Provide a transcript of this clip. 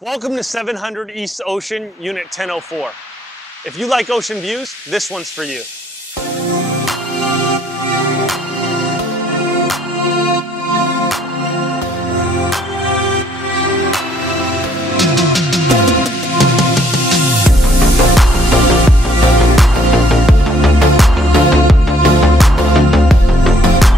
Welcome to 700 East Ocean, Unit 1004. If you like ocean views, this one's for you.